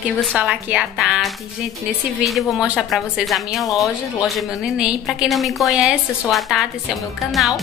vocês, falar aqui a Tati. Gente, nesse vídeo eu vou mostrar pra vocês a minha loja, loja Meu Neném. Pra quem não me conhece, eu sou a Tati, esse é o meu canal.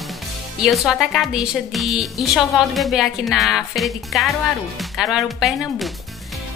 E eu sou atacadista de enxoval de bebê aqui na feira de Caruaru, Caruaru, Pernambuco.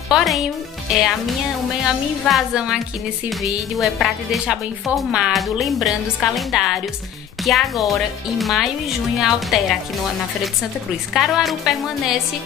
Porém, é, a, minha, a minha invasão aqui nesse vídeo é pra te deixar bem informado, lembrando os calendários que agora, em maio e junho, altera aqui no, na Feira de Santa Cruz. Caruaru permanece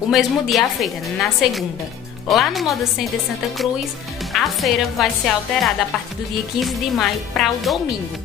o mesmo dia a feira, na segunda. Lá no Moda Center Santa Cruz, a feira vai ser alterada a partir do dia 15 de maio para o domingo.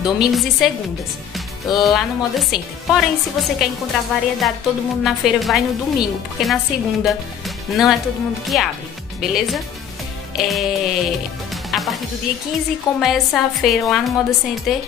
Domingos e segundas, lá no Moda Center. Porém, se você quer encontrar variedade, todo mundo na feira vai no domingo, porque na segunda não é todo mundo que abre, beleza? É... A partir do dia 15 começa a feira lá no Moda Center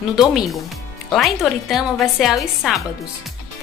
no domingo. Lá em Toritama vai ser aos sábados.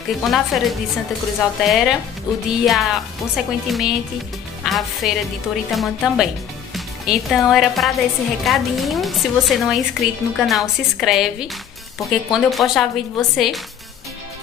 Porque quando a feira de Santa Cruz altera, o dia, consequentemente, a feira de Toritama também. Então era para dar esse recadinho. Se você não é inscrito no canal, se inscreve, porque quando eu postar vídeo você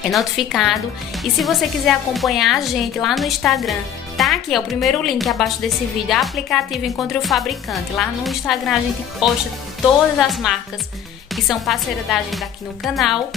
é notificado. E se você quiser acompanhar a gente lá no Instagram, tá aqui, é o primeiro link abaixo desse vídeo, aplicativo Encontre o Fabricante. Lá no Instagram a gente posta todas as marcas que são parceiras da gente aqui no canal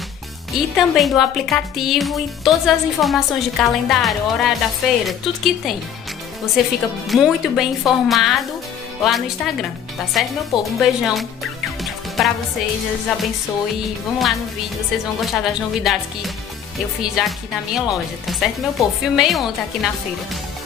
e também do aplicativo e todas as informações de calendário, horário da feira, tudo que tem. Você fica muito bem informado lá no Instagram, tá certo, meu povo? Um beijão para vocês, Jesus abençoe. Vamos lá no vídeo, vocês vão gostar das novidades que eu fiz aqui na minha loja, tá certo, meu povo? Filmei ontem aqui na feira.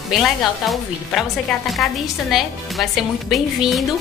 Bem legal tá o vídeo. Para você que é atacadista, né? Vai ser muito bem-vindo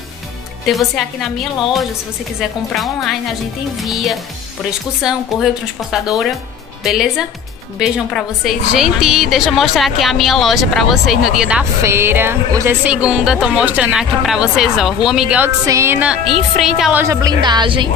ter você aqui na minha loja. Se você quiser comprar online, a gente envia por excursão, correio transportadora, beleza? Um beijão pra vocês. Gente, deixa eu mostrar aqui a minha loja pra vocês no dia da feira. Hoje é segunda, tô mostrando aqui pra vocês, ó. Rua Miguel de Sena, em frente à loja blindagem.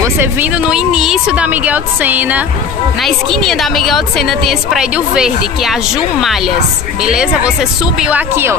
Você vindo no início da Miguel de Sena, na esquininha da Miguel de Sena tem esse prédio verde, que é a Jumalhas, beleza? Você subiu aqui, ó,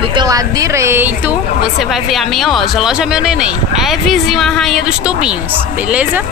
do teu lado direito, você vai ver a minha loja, loja Meu Neném. É vizinho a Rainha dos Tubinhos, beleza?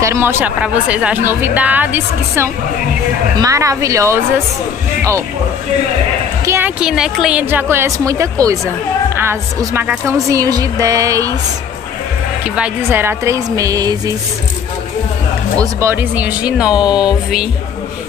Quero mostrar para vocês as novidades que são maravilhosas. Ó, quem é aqui, né, cliente já conhece muita coisa. As, os macacãozinhos de 10, que vai de 0 a 3 meses. Os bodyzinhos de 9.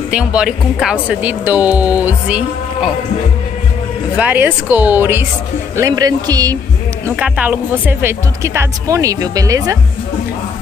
Tem um body com calça de 12. Ó, várias cores. Lembrando que no catálogo você vê tudo que está disponível, beleza?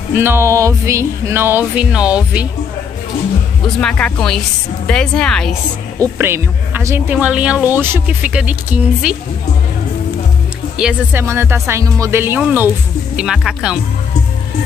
999 os macacões 10 reais o prêmio. A gente tem uma linha luxo que fica de 15 e essa semana tá saindo um modelinho novo de macacão.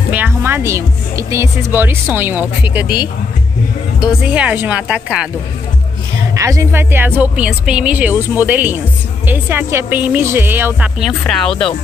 Bem arrumadinho. E tem esses body sonho ó que fica de 12 reais no atacado. A gente vai ter as roupinhas PMG os modelinhos esse aqui é PMG é o tapinha fralda ó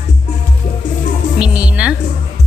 menina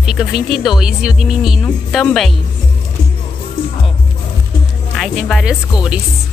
fica 22 e o de menino também. Ó. Aí tem várias cores.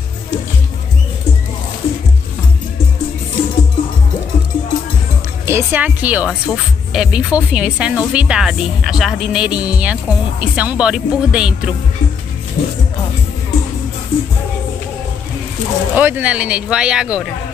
Esse aqui, ó, é bem fofinho. Esse é novidade. A jardineirinha com... Isso é um body por dentro. Ó. Oi, dona Elineide, vai agora.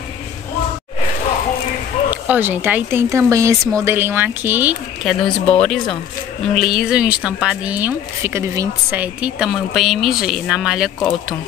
Ó, gente, aí tem também esse modelinho aqui, que é dos bores, ó. Um liso e um estampadinho, fica de 27, tamanho PMG, na malha cotton.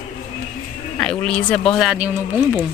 Aí o liso é bordadinho no bumbum.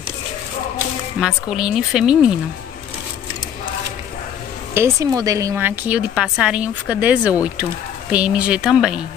Masculino e feminino. Esse modelinho aqui, o de passarinho, fica 18. PMG também.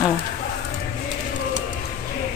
Ó.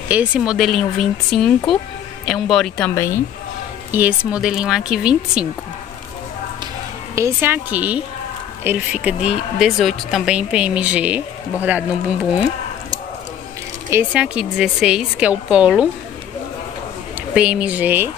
Esse modelinho 25 é um body também. E esse modelinho aqui, 25. Esse aqui, ele fica de 18 também PMG, bordado no bumbum. Esse aqui, 16, que é o polo PMG.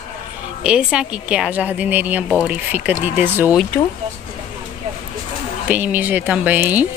Esse aqui, que é a jardineirinha body, fica de 18. PMG também.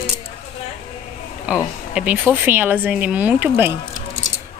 Ó, é bem fofinho, elas vendem muito bem.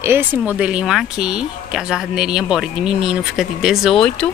Esse modelinho aqui, que é a jardineirinha body de menino, fica de 18.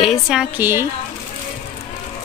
Esse aqui,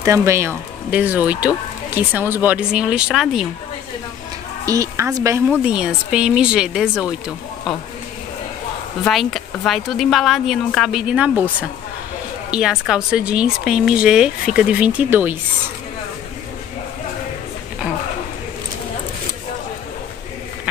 também, ó, 18, que são os bodezinhos listradinhos. E as bermudinhas, PMG 18, ó. Vai, vai tudo embaladinho num cabide na bolsa. E as calças jeans PMG fica de 22.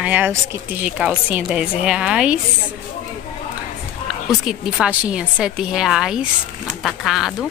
Aí os kits de calcinha 10 reais. Os kits de faixinha 7 reais atacado.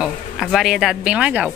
Ó, a variedade bem legal.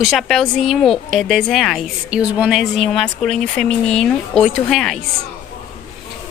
O chapéuzinho é 10 reais. E os bonezinhos masculino e feminino, 8 reais.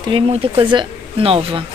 Tem muita coisa nova.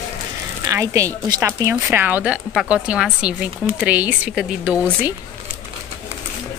Aí tem os tapinhos fralda. O pacotinho assim vem com 3, fica de 12.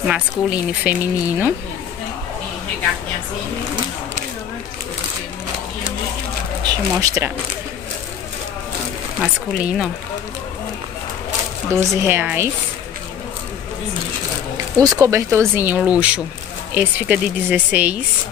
Masculino e feminino. Deixa eu mostrar. Masculino. 12 reais. Os cobertorzinho luxo, esse fica de 16.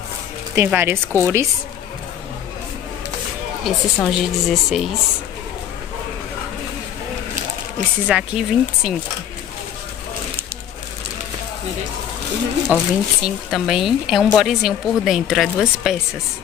Tem várias cores. Esses são de 16. Esses aqui 25. Uhum. Ó, 25 também. É um bodyzinho por dentro, é duas peças.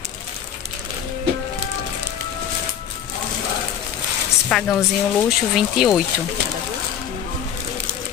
Espagãozinho luxo 28.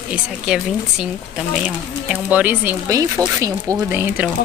Esse aqui é 25 também, ó. É um bodyzinho bem fofinho por dentro, ó.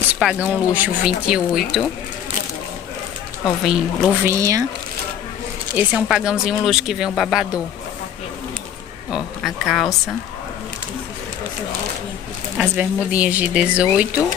Espagão luxo 28. Ó, vem luvinha. Esse é um pagãozinho luxo que vem o babador. Ó, a calça. As bermudinhas de 18.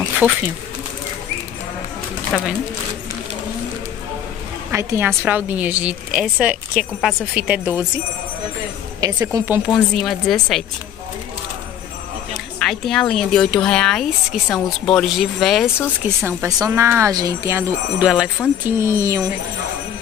Ó, que fofinho. Tá vendo? Aí tem as fraldinhas de... Essa que é com passa-fita é 12. Essa com pomponzinho é 17. Aí tem a linha de 8 reais, que são os bores diversos, que são personagem. Tem a do, o do elefantinho,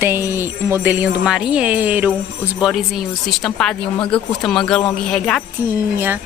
tem o modelinho do marinheiro, os borezinhos estampadinhos, manga curta, manga longa e regatinha.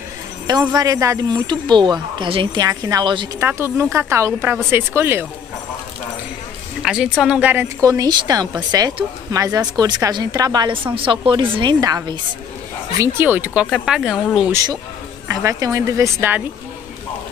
É uma variedade muito boa que a gente tem aqui na loja, que tá tudo no catálogo para você escolher. A gente só não garante cor nem estampa, certo? Mas as cores que a gente trabalha são só cores vendáveis. 28, qualquer pagão, luxo. Aí vai ter uma diversidade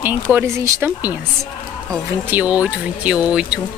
em cores e estampinhas. Ó, 28, 28,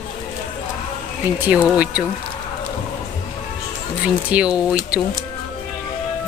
28, 28,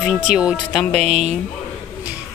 28 também.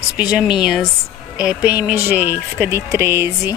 Os pijaminhas é PMG, fica de 13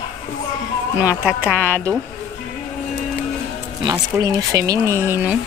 no atacado. Masculino e feminino.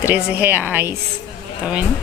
13 reais. Tá vendo?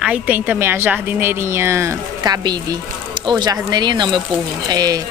Aí tem também a jardineirinha cabide. Ou oh, jardineirinha não, meu povo. É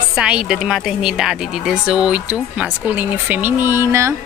saída de maternidade de 18, masculina e feminina.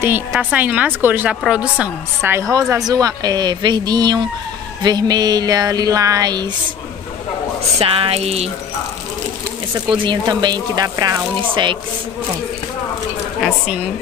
Tem, tá saindo mais cores da produção. Sai rosa, azul, é, verdinho, vermelha, lilás. Sai essa corzinha também que dá pra unissex. Assim.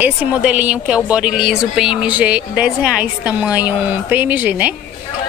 Esse modelinho que é o body liso PMG, 10 reais tamanho PMG, né?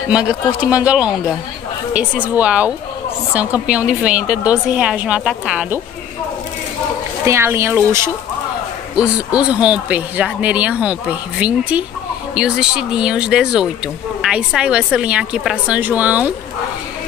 Manga curta e manga longa. Esses voal são campeão de venda, 12 reais no atacado. Tem a linha luxo, os, os romper, jardineirinha romper, 20 e os vestidinhos 18. Aí saiu essa linha aqui para São João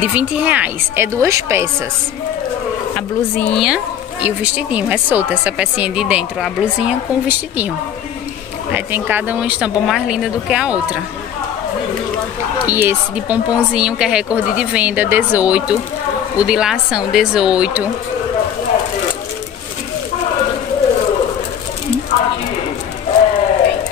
de 20 reais. É duas peças. A blusinha e o vestidinho. É solta essa pecinha de dentro. A blusinha com o vestidinho. Aí tem cada uma estampa mais linda do que a outra. E esse de pomponzinho, que é recorde de venda, 18. O de lação, 18.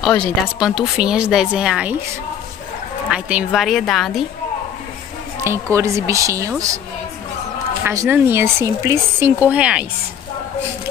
Ó, gente, as pantufinhas, 10 reais. Aí tem variedade em cores e bichinhos. As naninhas simples, 5 reais.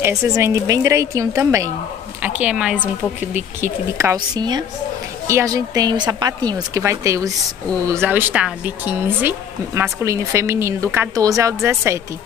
Essas vendem bem direitinho também. Aqui é mais um pouquinho de kit de calcinha. E a gente tem os sapatinhos, que vai ter os, os All Star de 15, masculino e feminino, do 14 ao 17.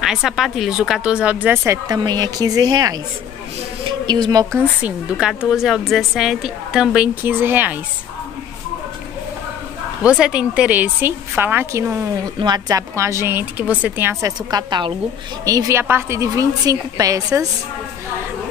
As sapatilhas do 14 ao 17 também é 15 reais. E os mocancinhos do 14 ao 17 também 15 reais. Você tem interesse, falar aqui no, no WhatsApp com a gente que você tem acesso ao catálogo. Envia a partir de 25 peças.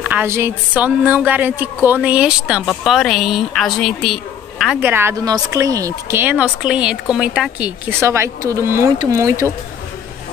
A gente só não garante cor nem estampa, porém a gente agrada o nosso cliente. Quem é nosso cliente, comenta aqui, que só vai tudo muito, muito,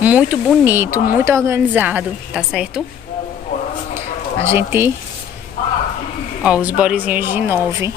muito bonito, muito organizado, tá certo? A gente... Ó, os bodezinhos de 9.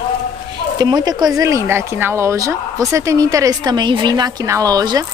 Tem muita coisa linda aqui na loja. Você tem interesse também vindo aqui na loja,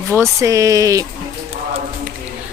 você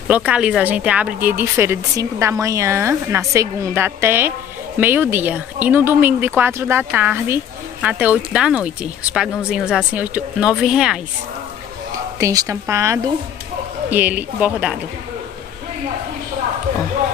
localiza. A gente abre dia de feira de 5 da manhã, na segunda, até meio-dia. E no domingo de 4 da tarde até 8 da noite. Os pagãozinhos assim, 8, 9 reais. Tem estampado e ele bordado. Ó.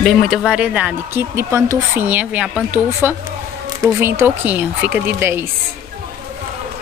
Bem muita variedade. Kit de pantufinha, vem a pantufa, luvinha e touquinha, fica de 10.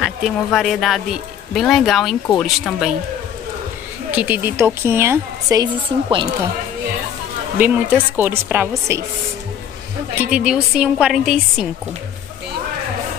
Aí tem uma variedade bem legal em cores também. Kit de touquinha, 6,50. Bem muitas cores para vocês. Kit de ursinho, 45.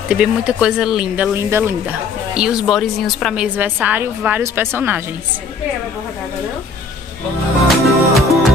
Tem muita coisa linda, linda, linda. E os bodezinhos para mês aniversário, vários personagens. Não